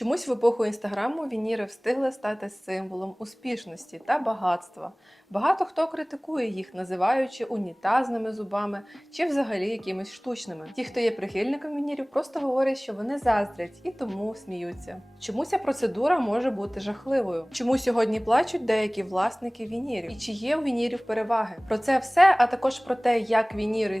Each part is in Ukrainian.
Чомусь в епоху інстаграму вініри встигли стати символом успішності та багатства. Багато хто критикує їх, називаючи унітазними зубами чи взагалі якимись штучними. Ті, хто є прихильником вінірів, просто говорять, що вони заздрять і тому сміються. Чому ця процедура може бути жахливою? Чому сьогодні плачуть деякі власники вінірів? І чи є у вінірів переваги? Про це все, а також про те, як вініри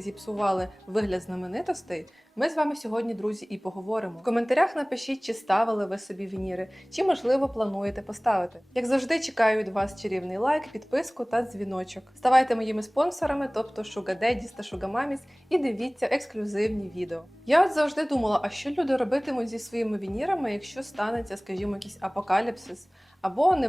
зіпсували вигляд знаменитостей. Ми з вами сьогодні, друзі, і поговоримо. В коментарях напишіть, чи ставили ви собі вініри, чи можливо плануєте поставити. Як завжди, чекаю від вас чарівний лайк, підписку та дзвіночок. Ставайте моїми спонсорами, тобто Daddies та Mamis, і дивіться ексклюзивні відео. Я от завжди думала, а що люди робитимуть зі своїми вінірами, якщо станеться, скажімо, якийсь апокаліпсис, або не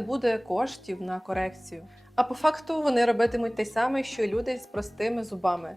буде коштів на корекцію. А по факту вони робитимуть те саме, що й люди з простими зубами.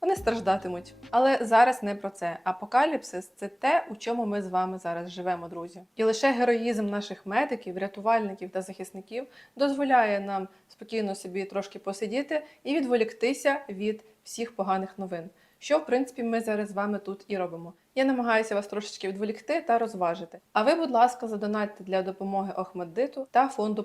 Вони страждатимуть. Але зараз не про це. Апокаліпсис це те, у чому ми з вами зараз живемо, друзі. І лише героїзм наших медиків, рятувальників та захисників дозволяє нам спокійно собі трошки посидіти і відволіктися від всіх поганих новин. Що, в принципі, ми зараз з вами тут і робимо. Я намагаюся вас трошечки відволікти та розважити. А ви, будь ласка, задонатьте для допомоги Охмаддиту та фонду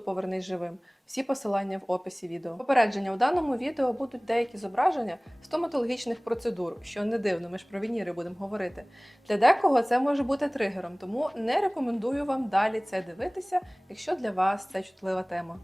Повернись живим. Всі посилання в описі відео. Попередження у даному відео будуть деякі зображення стоматологічних процедур, що не дивно, ми ж про вініри будемо говорити. Для декого це може бути тригером, тому не рекомендую вам далі це дивитися, якщо для вас це чутлива тема.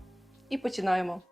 І починаємо.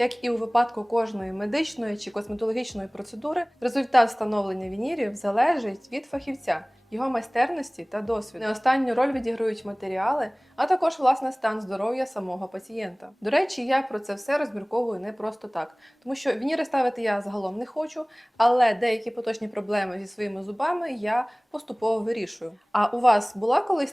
Як і у випадку кожної медичної чи косметологічної процедури, результат встановлення вінірів залежить від фахівця, його майстерності та досвіду. Не останню роль відіграють матеріали, а також власне стан здоров'я самого пацієнта. До речі, я про це все розмірковую не просто так, тому що вініри ставити я загалом не хочу, але деякі поточні проблеми зі своїми зубами я поступово вирішую. А у вас була колись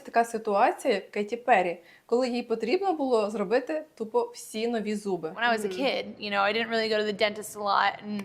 така ситуація, як Кеті Перрі, коли їй потрібно було зробити тупо всі нові зуби? when I was a kid. You know, I didn't really go to the dentist a lot, and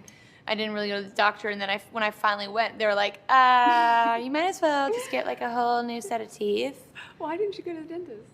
I didn't really go to the doctor. And then I, when I finally went, they were like, "Uh, you might as well just get like a whole new set of teeth." Why didn't you go to the dentist?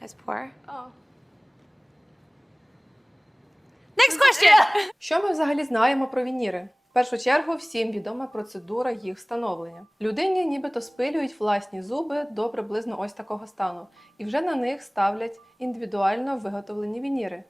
I was poor. Oh. Next question. Що ми взагалі знаємо про вініри? В першу чергу всім відома процедура їх встановлення. Людині нібито спилюють власні зуби до приблизно ось такого стану, і вже на них ставлять індивідуально виготовлені вініри.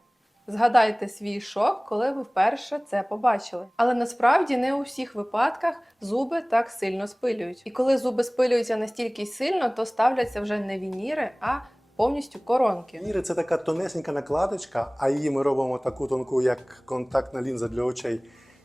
Згадайте свій шок, коли ви вперше це побачили. Але насправді не у всіх випадках зуби так сильно спилюють. І коли зуби спилюються настільки сильно, то ставляться вже не вініри, а повністю коронки. Вініри це така тонесенька накладочка, а її ми робимо таку тонку, як контактна лінза для очей.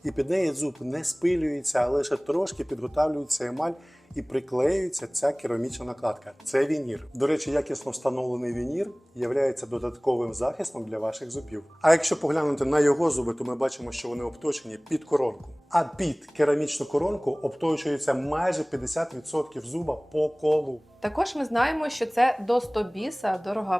І під неї зуб не спилюється, а лише трошки підготавлюється емаль і приклеюється ця керамічна накладка. Це вінір. До речі, якісно встановлений вінір є додатковим захистом для ваших зубів. А якщо поглянути на його зуби, то ми бачимо, що вони обточені під коронку. А під керамічну коронку обточується майже 50% зуба по колу. Також ми знаємо, що це до 100 біса дорога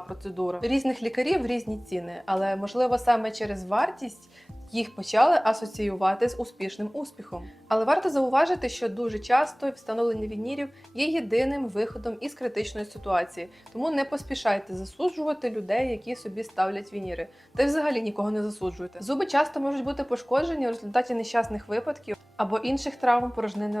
процедура. Різних лікарів різні ціни, але можливо саме через вартість їх почали асоціювати з успішним успіхом. Але варто зауважити, що дуже часто встановлення вінірів є єдиним виходом із критичної ситуації, тому не поспішайте засуджувати людей, які собі ставлять вініри. Та й взагалі нікого не засуджуйте. Зуби часто можуть бути пошкоджені в результаті нещасних випадків або інших травм порожнини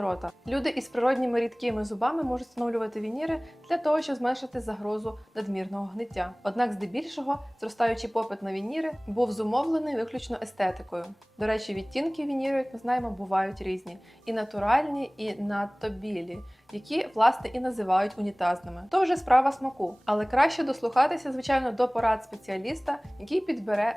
рота. Люди із природніми рідкими зубами можуть встановлювати вініри для того, щоб зменшити загрозу надмірного гниття. Однак, здебільшого, зростаючий попит на вініри був зумовлений виключно естетикою. До речі, відтінки вініру, як ми знаємо, бувають різні: і натуральні, і надто білі. Які власне і називають унітазними. То вже справа смаку, але краще дослухатися, звичайно, до порад спеціаліста, який підбере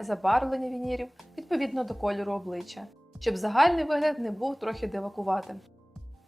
забарвлення вінірів відповідно до кольору обличчя щоб загальний вигляд не був трохи дивакуватим.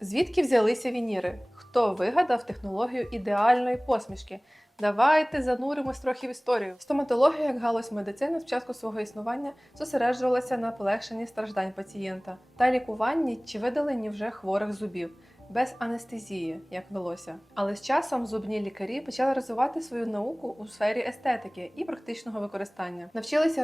Звідки взялися вініри? Хто вигадав технологію ідеальної посмішки? Давайте зануримось трохи в історію. Стоматологія, як галузь медицини, в часку свого існування зосереджувалася на полегшенні страждань пацієнта та лікуванні чи видаленні вже хворих зубів. Без анестезії, як велося. Але з часом зубні лікарі почали розвивати свою науку у сфері естетики і практичного використання. Навчилися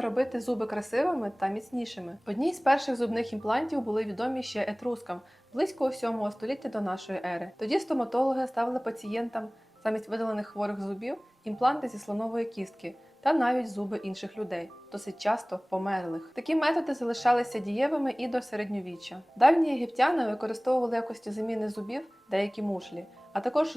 робити зуби красивими та міцнішими. Одні з перших зубних імплантів були відомі ще етрускам близько 7 століття до нашої ери. Тоді стоматологи ставили пацієнтам замість видалених хворих зубів імпланти зі слонової кістки та навіть зуби інших людей, досить часто померлих. Такі методи залишалися дієвими і до середньовіччя. Давні єгиптяни використовували якості заміни зубів деякі мушлі, а також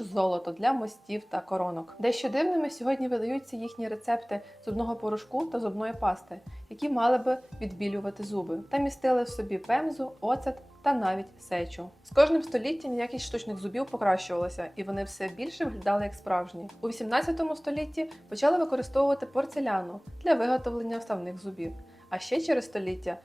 золото для мостів та коронок. Дещо дивними сьогодні видаються їхні рецепти зубного порошку та зубної пасти, які мали би відбілювати зуби, та містили в собі пемзу, оцет та навіть сечу. З кожним століттям якість штучних зубів покращувалася, і вони все більше виглядали як справжні. У 18 столітті почали використовувати порцеляну для виготовлення вставних зубів. А ще через століття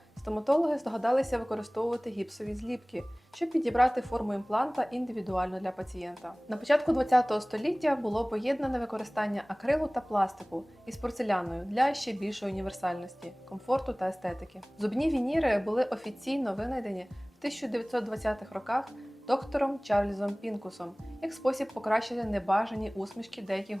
стоматологи здогадалися використовувати гіпсові зліпки, щоб підібрати форму імпланта індивідуально для пацієнта. На початку ХХ століття було поєднане використання акрилу та пластику із порцеляною для ще більшої універсальності, комфорту та естетики. Зубні вініри були офіційно винайдені в 1920-х роках доктором Чарльзом Пінкусом як спосіб покращити небажані усмішки деяких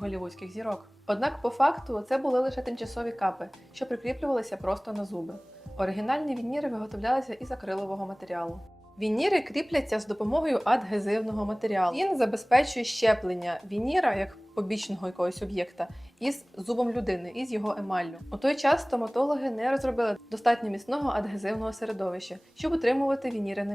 голівудських зірок. Однак, по факту, це були лише тимчасові капи, що прикріплювалися просто на зуби. Оригінальні вініри виготовлялися із акрилового матеріалу. Вініри кріпляться з допомогою адгезивного матеріалу. Він забезпечує щеплення вініра як побічного якогось об'єкта із зубом людини, із його емаллю. У той час стоматологи не розробили достатньо міцного адгезивного середовища, щоб утримувати вініри на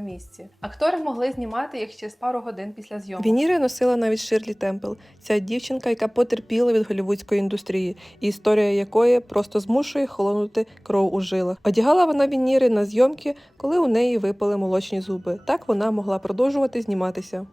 місці. Актори могли знімати їх через пару годин після зйомок. Вініри носила навіть Ширлі Темпл, ця дівчинка, яка потерпіла від голівудської індустрії, і історія якої просто змушує холонути кров у жилах. Одягала вона вініри на зйомки, коли у неї випали молочні зуби. Так вона могла продовжувати зніматися.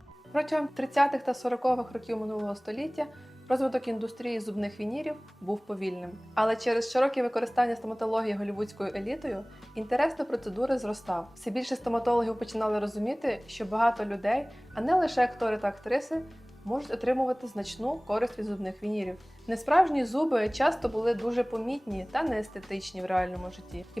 Протягом 30-х та 40-х років минулого століття розвиток індустрії зубних вінірів був повільним. Але через широке використання стоматології голівудською елітою інтерес до процедури зростав. Все більше стоматологів починали розуміти, що багато людей, а не лише актори та актриси, можуть отримувати значну користь від зубних вінірів. Несправжні зуби часто були дуже помітні та неестетичні в реальному житті, і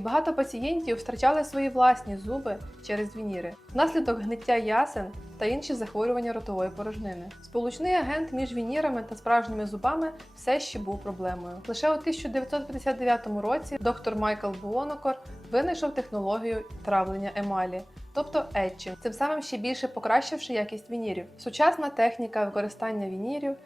багато пацієнтів втрачали свої власні зуби через вініри внаслідок гниття ясен та інші захворювання ротової порожнини. Сполучний агент між вінірами та справжніми зубами все ще був проблемою. Лише у 1959 році доктор Майкл Буонокор винайшов технологію травлення емалі. Тобто етчинг, цим самим ще більше покращивши якість вінірів. Сучасна техніка використання вінірів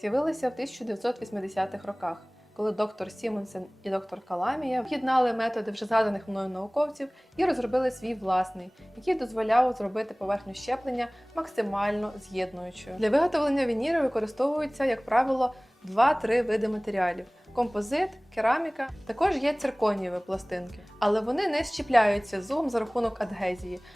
з'явилася в 1980-х роках, коли доктор Сімонсен і доктор Каламія в'єднали методи вже згаданих мною науковців і розробили свій власний, який дозволяв зробити поверхню щеплення максимально з'єднуючою. Для виготовлення вінірів використовуються, як правило, 2-3 види матеріалів. Композит, кераміка, також є цирконієві пластинки, але вони не щіпляються зубом за рахунок адгезії,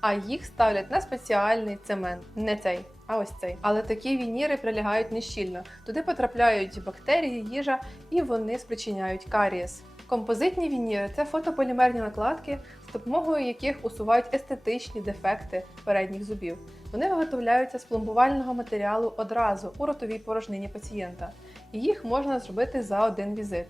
а їх ставлять на спеціальний цемент, не цей, а ось цей. Але такі вініри прилягають нещільно. Туди потрапляють бактерії, їжа, і вони спричиняють карієс. Композитні вініри це фотополімерні накладки, з допомогою яких усувають естетичні дефекти передніх зубів. Вони виготовляються з пломбувального матеріалу одразу у ротовій порожнині пацієнта, їх можна зробити за один візит.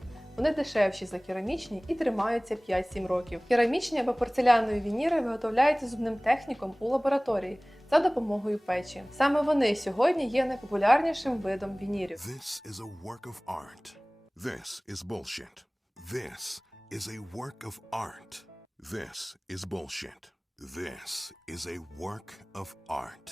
Вони дешевші за керамічні і тримаються 5-7 років. Керамічні або порцелянові вініри виготовляються зубним техніком у лабораторії за допомогою печі. Саме вони сьогодні є найпопулярнішим видом вінірів. This is a work of art. This is bullshit. This is a work of art. This is bullshit. This is a work of art.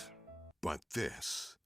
But this,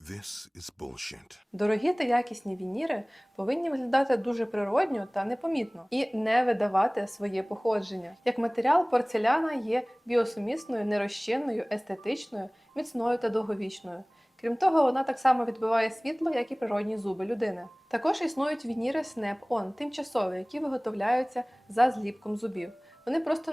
this is bullshit. Дорогі та якісні вініри повинні виглядати дуже природньо та непомітно і не видавати своє походження. Як матеріал, порцеляна є біосумісною, нерозчинною, естетичною, міцною та довговічною. Крім того, вона так само відбиває світло, як і природні зуби людини. Також існують вініри Snap-on, тимчасові, які виготовляються за зліпком зубів. Вони просто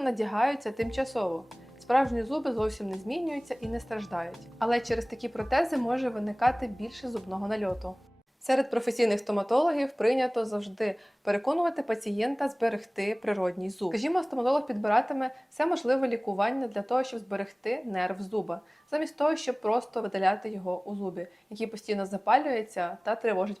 надягаються тимчасово. Справжні зуби зовсім не змінюються і не страждають. Але через такі протези може виникати більше зубного нальоту. Серед професійних стоматологів прийнято завжди переконувати пацієнта зберегти природній зуб. Скажімо, стоматолог підбиратиме все можливе лікування для того, щоб зберегти нерв зуба, замість того, щоб просто видаляти його у зубі, який постійно запалюється та тривожить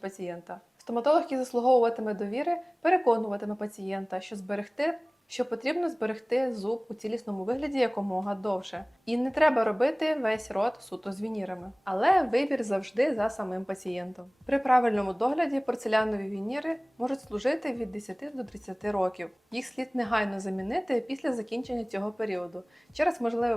пацієнта. Стоматолог, який заслуговуватиме довіри, переконуватиме пацієнта, що зберегти що потрібно зберегти зуб у цілісному вигляді якомога довше. І не треба робити весь рот суто з вінірами. Але вибір завжди за самим пацієнтом. При правильному догляді порцелянові вініри можуть служити від 10 до 30 років. Їх слід негайно замінити після закінчення цього періоду через можливе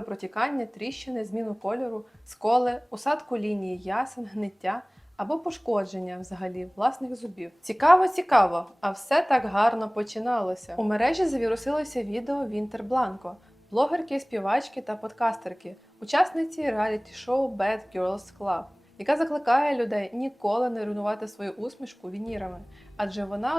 протікання, тріщини, зміну кольору, сколи, усадку лінії ясен, гниття або пошкодження взагалі власних зубів. Цікаво, цікаво, а все так гарно починалося. У мережі завірусилося відео Вінтер Бланко, блогерки, співачки та подкастерки, учасниці реаліті-шоу Bad Girls Club, яка закликає людей ніколи не руйнувати свою усмішку вінірами, адже вона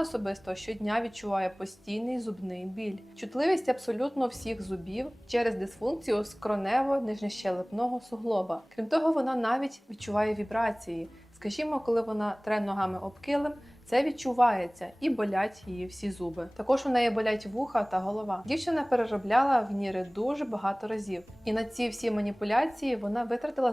особисто щодня відчуває постійний зубний біль, чутливість абсолютно всіх зубів через дисфункцію скронево-нижньощелепного суглоба. Крім того, вона навіть відчуває вібрації. Скажімо, коли вона тре ногами об килим, це відчувається і болять її всі зуби. Також у неї болять вуха та голова. Дівчина переробляла вніри дуже багато разів, і на ці всі маніпуляції вона витратила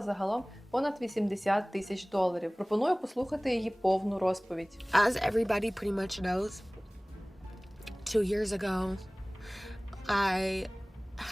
загалом понад 80 тисяч доларів. Пропоную послухати її повну розповідь. as everybody pretty much knows, two years ago, I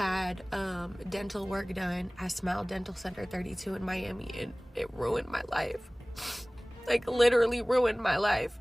had um, dental work done at Smile Dental Center 32 in Miami, and it ruined my life. Like, literally ruined my life.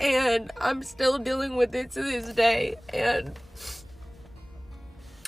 And I'm still dealing with it to this day. And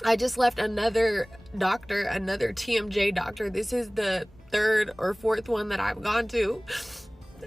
I just left another doctor, another TMJ doctor. This is the third or fourth one that I've gone to.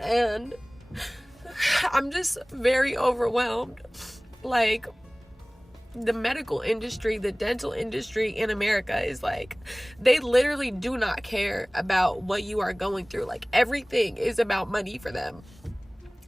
And I'm just very overwhelmed. Like, the medical industry, the dental industry in America is like, they literally do not care about what you are going through. Like, everything is about money for them.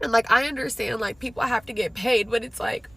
And, like, I understand, like, people have to get paid, but it's like,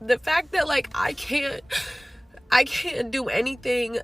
the fact that, like, I can't, I can't do anything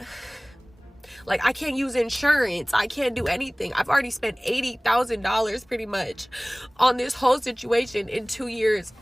like I can't use insurance. I can't do anything. I've already spent eighty thousand dollars pretty much on this whole situation in two years.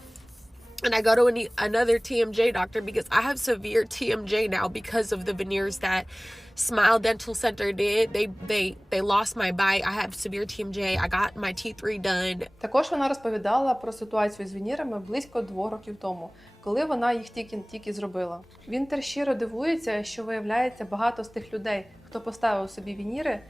And I go to an, another TMJ doctor because I have severe TMJ now because of the veneers that Smile Dental Center did. They they they lost my bite. I have severe TMJ. I got my T3 done. Також вона розповідала про ситуацію з вінірами близько двох років тому, коли вона їх тільки тільки зробила. Вінтер щиро дивується, що виявляється багато з тих людей, хто поставив собі вініри,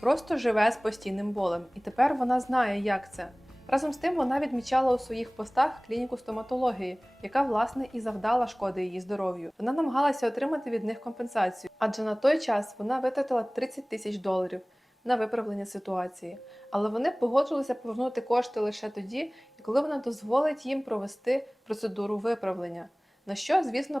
просто живе з постійним болем, і тепер вона знає, як це. Разом з тим вона відмічала у своїх постах клініку стоматології, яка власне і завдала шкоди її здоров'ю. Вона намагалася отримати від них компенсацію, адже на той час вона витратила 30 тисяч доларів на виправлення ситуації. Але вони погоджилися повернути кошти лише тоді, коли вона дозволить їм провести процедуру виправлення. На що, звісно,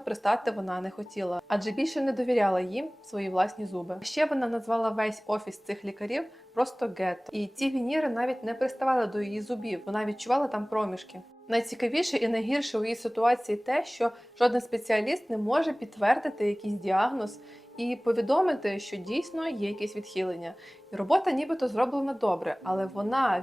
пристати вона не хотіла, адже більше не довіряла їм свої власні зуби. Ще вона назвала весь офіс цих лікарів просто гетто. І ці вініри навіть не приставали до її зубів, вона відчувала там проміжки. Найцікавіше і найгірше у її ситуації те, що жоден спеціаліст не може підтвердити якийсь діагноз і повідомити, що дійсно є якісь відхилення. І робота нібито зроблена добре, але вона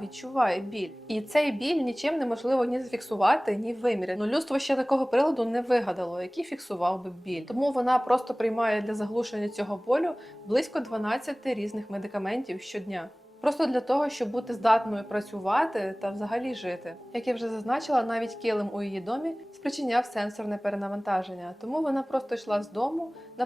відчуває біль. І цей біль нічим неможливо ні зафіксувати, ні виміряти. Ну людство ще такого приладу не вигадало, який фіксував би біль. Тому вона просто приймає для заглушення цього болю близько 12 різних медикаментів щодня. Просто для того, щоб бути здатною працювати та взагалі жити. Як я вже зазначила, навіть килим у її домі спричиняв сенсорне перенавантаження, тому вона просто йшла з дому на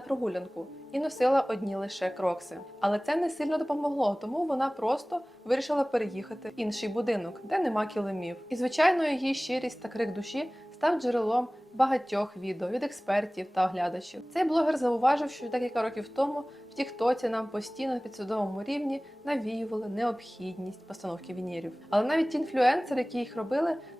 прогулянку і носила одні лише крокси. Але це не сильно допомогло, тому вона просто вирішила переїхати в інший будинок, де нема килимів. І звичайно, її щирість та крик душі став джерелом багатьох відео від експертів та оглядачів. Цей блогер зауважив, що декілька років тому в Тіктоці нам постійно на підсвідомому рівні навіювали необхідність постановки вінірів. Але навіть ті інфлюенсери, які їх робили,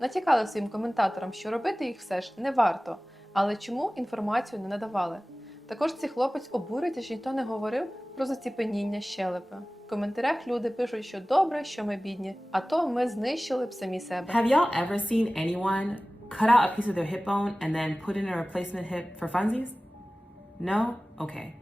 натякали своїм коментаторам, що робити їх все ж не варто. Але чому інформацію не надавали? Також цей хлопець обурюється, що ніхто не говорив про заціпеніння щелепи. В коментарях люди пишуть, що добре, що ми бідні, а то ми знищили б самі себе. Have y'all ever seen anyone cut out a piece of their hip bone and then put in a replacement hip for funsies? No? Okay.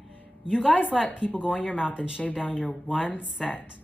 You guys let people go in your mouth and shave down your one set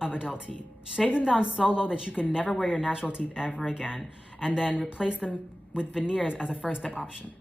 of adult teeth. Shave them down so low that you can never wear your natural teeth ever again, and then replace them with veneers as a first step option.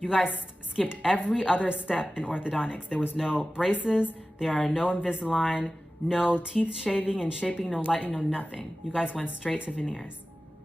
You guys skipped every other step in orthodontics. There was no braces, there are no Invisalign, no teeth shaving and shaping, no lighting, no nothing. You guys went straight to veneers.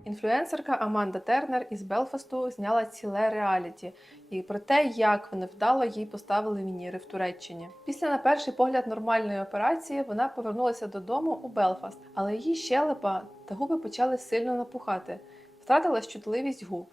Інфлюенсерка Аманда Тернер із Белфасту зняла ціле реаліті і про те, як вони вдало їй поставили вініри в Туреччині. Після на перший погляд нормальної операції вона повернулася додому у Белфаст, але її щелепа та губи почали сильно напухати, втратила чутливість губ.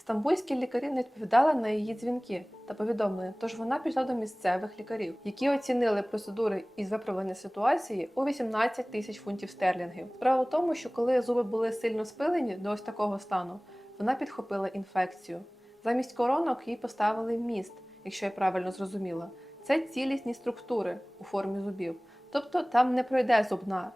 Стамбульські лікарі не відповідали на її дзвінки та повідомлення, тож вона пішла до місцевих лікарів, які оцінили процедури із виправлення ситуації у 18 тисяч фунтів стерлінгів. Справа в тому, що коли зуби були сильно спилені до ось такого стану, вона підхопила інфекцію. Замість коронок їй поставили міст, якщо я правильно зрозуміла. Це цілісні структури у формі зубів. тобто там не пройде зубна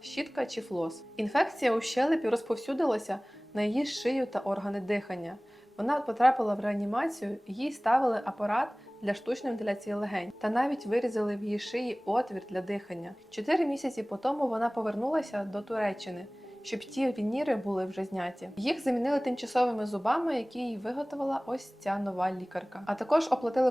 щітка чи флос. Інфекція у щелепі розповсюдилася на її шию та органи дихання. Вона потрапила в реанімацію, їй ставили апарат для штучної вентиляції легень та навіть вирізали в її шиї отвір для дихання. Чотири місяці по тому вона повернулася до Туреччини, щоб ті вініри були вже зняті. Їх замінили тимчасовими зубами, які їй виготовила ось ця нова лікарка. А також оплатили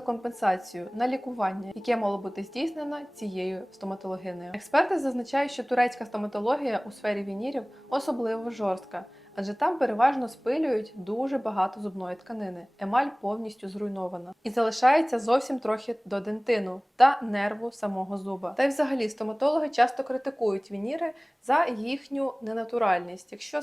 компенсацію на лікування, яке мало бути здійснено цією стоматологинею. Експерти зазначають, що турецька стоматологія у сфері вінірів особливо жорстка. Адже там переважно спилюють дуже багато зубної тканини. Емаль повністю зруйнована і залишається зовсім трохи до дентину та нерву самого зуба. Та й взагалі стоматологи часто критикують вініри за їхню ненатуральність, якщо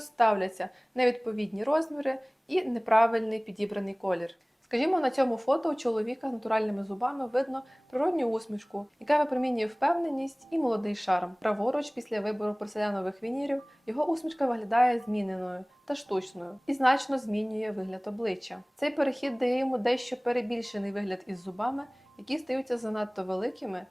ставляться невідповідні розміри і неправильний підібраний колір. Скажімо, на цьому фото у чоловіка з натуральними зубами видно природню усмішку, яка випромінює впевненість і молодий шарм. Праворуч, після вибору порселянових вінірів, його усмішка виглядає зміненою та штучною і значно змінює вигляд обличчя. Цей перехід дає йому дещо перебільшений вигляд із зубами, які стаються занадто великими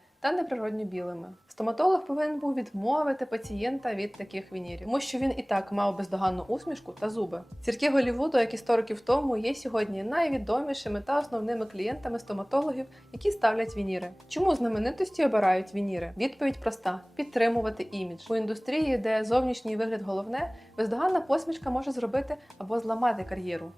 та неприродньо білими. Стоматолог повинен був відмовити пацієнта від таких вінірів, тому що він і так мав бездоганну усмішку та зуби. Зірки Голлівуду, як і 100 років тому, є сьогодні найвідомішими та основними клієнтами стоматологів, які ставлять вініри. Чому знаменитості обирають вініри? Відповідь проста: підтримувати імідж у індустрії, де зовнішній вигляд головне, бездоганна посмішка може зробити або зламати кар'єру.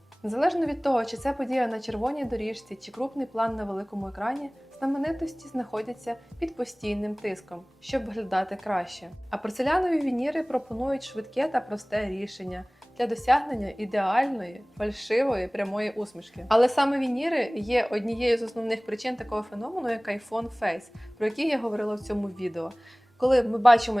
Незалежно від того, чи це подія на червоній доріжці, чи крупний план на великому екрані, знаменитості знаходяться під постійним тиском, щоб виглядати краще. А порцелянові вініри пропонують швидке та просте рішення для досягнення ідеальної, фальшивої прямої усмішки. Але саме вініри є однією з основних причин такого феномену, як iPhone Face, про який я говорила в цьому відео. Коли ми бачимо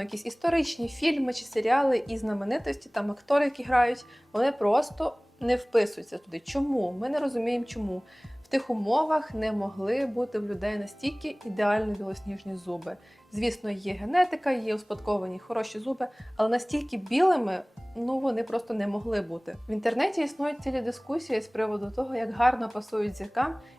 якісь історичні фільми чи серіали і знаменитості, там актори, які грають, вони просто не вписуються туди. Чому? Ми не розуміємо, чому. Тих умовах не могли бути в людей настільки ідеально білосніжні зуби. Звісно, є генетика, є успадковані хороші зуби, але настільки білими ну вони просто не могли бути. В інтернеті існують цілі дискусії з приводу того, як гарно пасують зіркам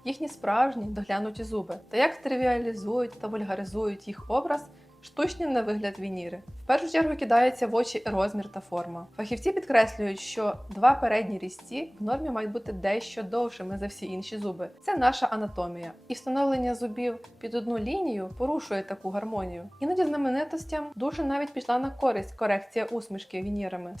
їхні справжні доглянуті зуби, та як тривіалізують та вульгаризують їх образ штучні на вигляд вініри. В першу чергу кидається в очі розмір та форма. Фахівці підкреслюють, що два передні різці в нормі мають бути дещо довшими за всі інші зуби. Це наша анатомія. І встановлення зубів під одну лінію порушує таку гармонію. Іноді знаменитостям дуже навіть пішла на користь корекція усмішки вінірами в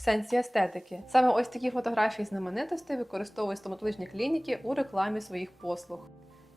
сенсі естетики. Саме ось такі фотографії знаменитостей використовують стоматологічні клініки у рекламі своїх послуг.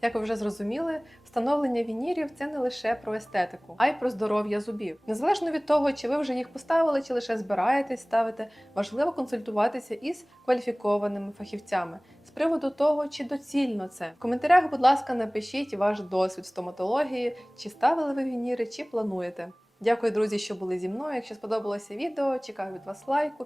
Як ви вже зрозуміли, встановлення вінірів це не лише про естетику, а й про здоров'я зубів. Незалежно від того, чи ви вже їх поставили, чи лише збираєтесь ставити, важливо консультуватися із кваліфікованими фахівцями з приводу того, чи доцільно це. В коментарях, будь ласка, напишіть ваш досвід стоматології, чи ставили ви вініри, чи плануєте. Дякую, друзі, що були зі мною. Якщо сподобалося відео, чекаю від вас лайку,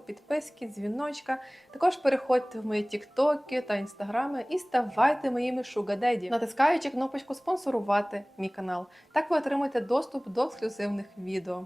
підписки, дзвіночка. Також переходьте в мої тіктоки та інстаграми і ставайте моїми шугадеді, натискаючи кнопочку спонсорувати мій канал. Так ви отримаєте доступ до ексклюзивних відео.